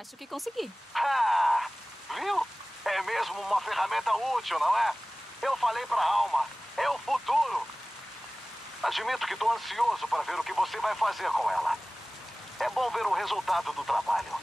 Acho que consegui. Ah, viu? É mesmo uma ferramenta útil, não é? Eu falei pra Alma. É o futuro. Admito que tô ansioso para ver o que você vai fazer com ela. É bom ver o resultado do trabalho.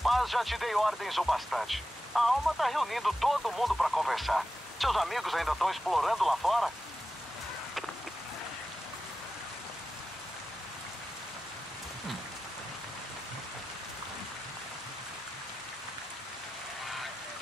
Mas já te dei ordens o bastante. A Alma tá reunindo todo mundo para conversar. Seus amigos ainda estão explorando lá fora?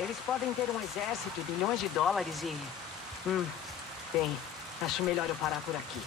Eles podem ter um exército, bilhões de dólares e... Hum, bem, acho melhor eu parar por aqui.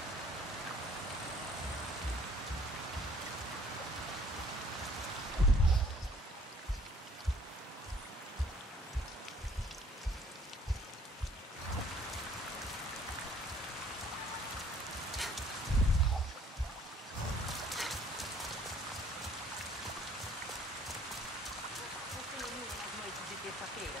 Você reúne nas noites de terça-feira.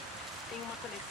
Tem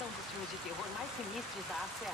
coleção dos filmes de terror mais sinistros da ACA.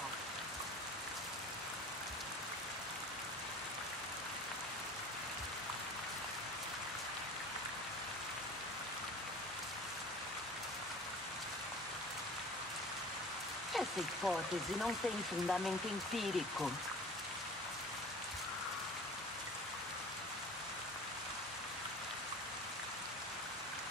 Essa hipótese não tem fundamento empírico.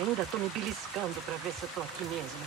Ainda tô me beliscando pra ver se eu tô aqui mesmo.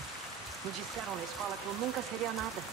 Me disseram na escola que eu nunca seria nada.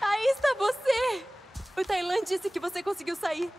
Aí está você! O Tailan disse que você conseguiu sair.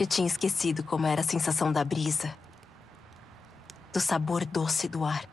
Eu tinha esquecido como era a sensação da brisa. Do sabor doce do ar.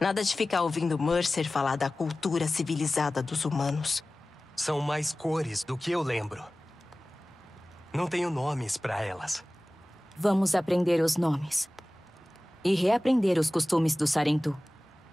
Nada de ficar ouvindo Mercer falar da cultura civilizada dos humanos. São mais cores do que eu lembro. Não tenho nomes para elas. Vamos aprender os nomes. E reaprender os costumes do Sarentu.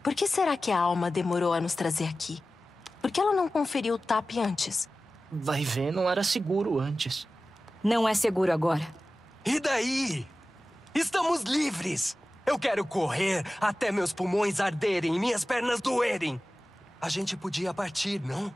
Por que será que a alma demorou a nos trazer aqui? Por que ela não conferiu o TAP antes? Vai ver, não era seguro antes. Não é seguro agora. E daí? Estamos livres! Eu quero correr até meus pulmões arderem e minhas pernas doerem. A gente podia partir, não?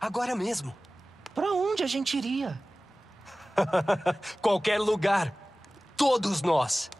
Agora mesmo. Pra onde a gente iria? Qualquer lugar. Todos nós.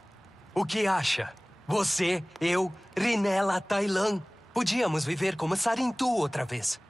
O que acha? Você, eu, Rinella Tailan. Podíamos viver como Sarintu outra vez.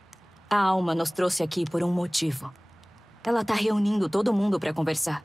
A alma nos trouxe aqui por um motivo. Ela tá reunindo todo mundo para conversar.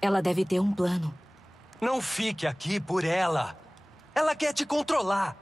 Ela deve ter um plano. Não fique aqui por ela. Ela quer te controlar.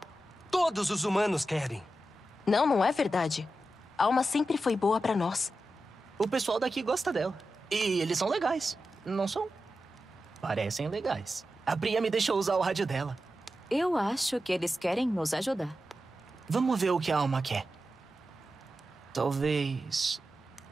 Todos os humanos querem. Não, não é verdade. A alma sempre foi boa pra nós. O pessoal daqui gosta dela. E eles são legais, não são? Parecem legais. A Bria me deixou usar o rádio dela. Eu acho que eles querem nos ajudar. Vamos ver o que a alma quer. Talvez.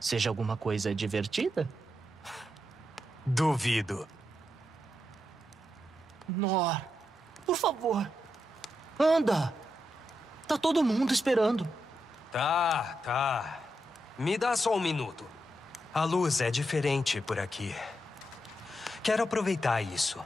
Seja alguma coisa divertida? Duvido. Nor, por favor. Anda! Tá todo mundo esperando. Tá, tá. Me dá só um minuto. A luz é diferente por aqui. Quero aproveitar isso.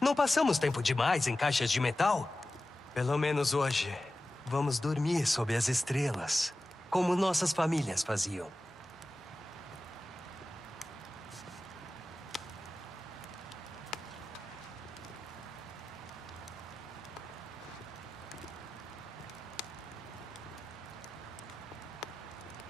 Não passamos tempo demais em caixas de metal? Pelo menos hoje, vamos dormir sob as estrelas, como nossas famílias faziam.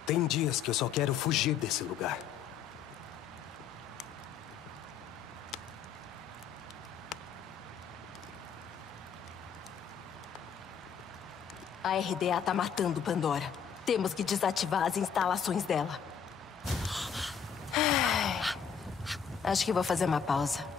Tem dias que eu só quero fugir desse lugar. A RDA tá matando Pandora. Temos que desativar as instalações dela. Acho que vou fazer uma pausa.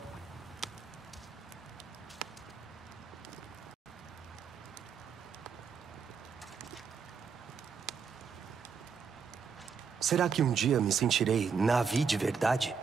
Será que um dia me sentirei Navi de verdade?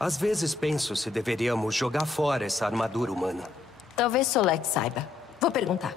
Às vezes penso se deveríamos jogar fora essa armadura humana. Talvez Solek saiba. Vou perguntar.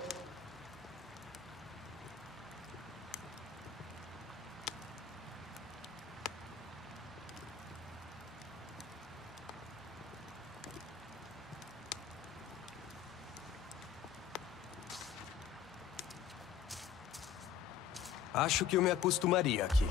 Acho que eu me acostumaria aqui.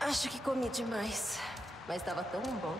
Acho que comi demais. Mas estava tão bom.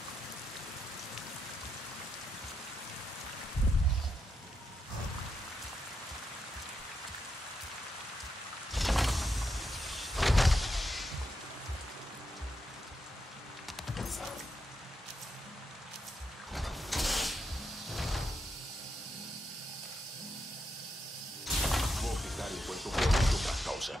Vou ficar enquanto produzo pra causa.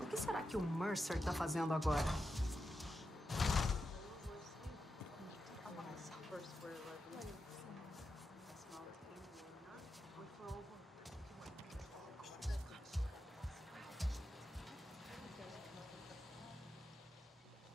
O que será que o Mercer tá fazendo agora?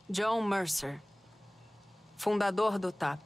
John Mercer, fundador do TAP.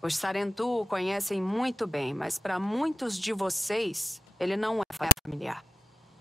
Os Sarentu o conhecem muito bem, mas para muitos de vocês, ele não é familiar.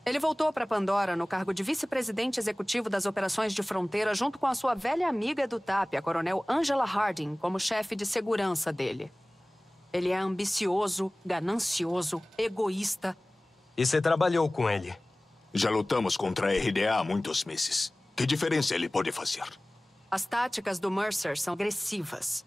Ele voltou para Pandora no cargo de vice-presidente executivo das operações de fronteira, junto com a sua velha amiga do TAP, a coronel Angela Harding, como chefe de segurança dele. Ele é ambicioso, ganancioso, egoísta. E você trabalhou com ele? Já lutamos contra a RDA há muitos meses. Que diferença ele pode fazer? As táticas do Mercer são agressivas.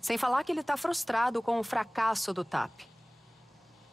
Sem falar que ele está frustrado com o fracasso do TAP.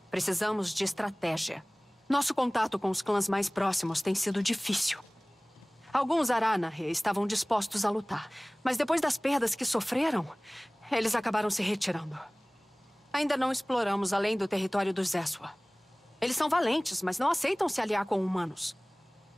Precisamos de estratégia. Nosso contato com os clãs mais próximos tem sido difícil. Alguns Aranahe estavam dispostos a lutar, mas depois das perdas que sofreram, eles acabaram se retirando. Ainda não exploramos além do território dos Zeswa. Eles são valentes, mas não aceitam se aliar com humanos.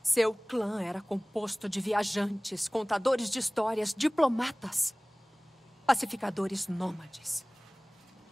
Seu clã era composto de viajantes, contadores de histórias, diplomatas, pacificadores nômades.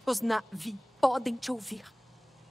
Os Navi podem te ouvir.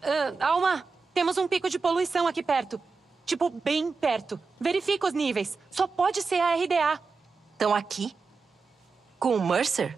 Ah, Alma, temos um pico de poluição aqui perto. Tipo, bem perto. Verifica os níveis. Só pode ser a RDA. Estão aqui? Com o Mercer?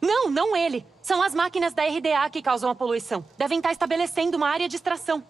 Não, não ele. São as máquinas da RDA que causam a poluição. Devem estar estabelecendo uma área de extração.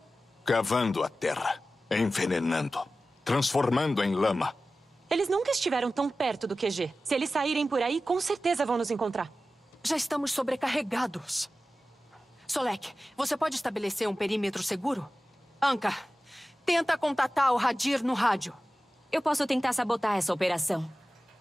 Cavando a terra, envenenando, transformando em lama. Eles nunca estiveram tão perto do QG. Se eles saírem por aí, com certeza vão nos encontrar. Já estamos sobrecarregados. Solek, você pode estabelecer um perímetro seguro? Anka, tenta contatar o Radir no rádio. Eu posso tentar sabotar essa operação.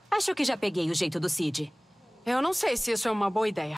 Acho que já peguei o jeito do Cid. Eu não sei se isso é uma boa ideia.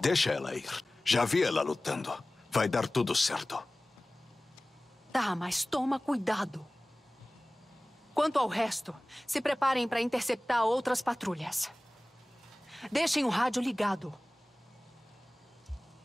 Deixa ela ir. Já vi ela lutando. Vai dar tudo certo. Tá, mas toma cuidado. Quanto ao resto, se preparem para interceptar outras patrulhas. Deixem o rádio ligado.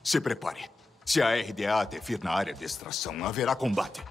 Se prepare. Se a RDA te vir na área de extração, haverá combate.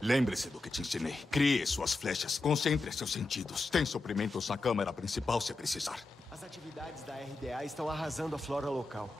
Lembre-se do que te ensinei. Crie suas flechas. Concentre seus sentidos. Tem suprimentos na câmara principal se precisar. As atividades da RDA estão arrasando a flora local.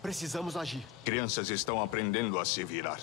Precisamos agir. Crianças estão aprendendo a se virar.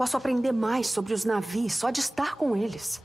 Posso aprender mais sobre os navios só de estar com eles.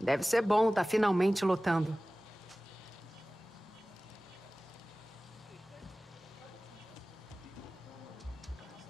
Deve ser bom estar finalmente lutando.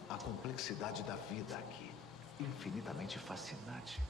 A complexidade da vida aqui. Infinitamente fascinante.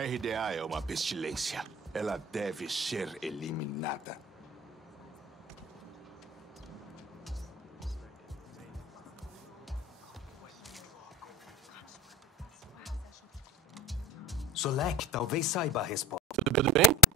A RDA é uma pestilência. Ela deve ser eliminada. Solek talvez saiba a resposta. Tudo bem?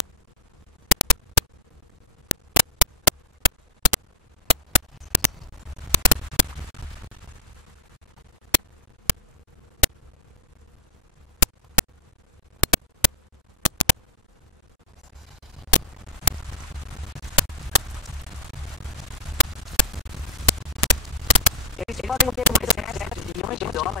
Eles podem ter exército de milhões de dólares.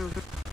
Uhum.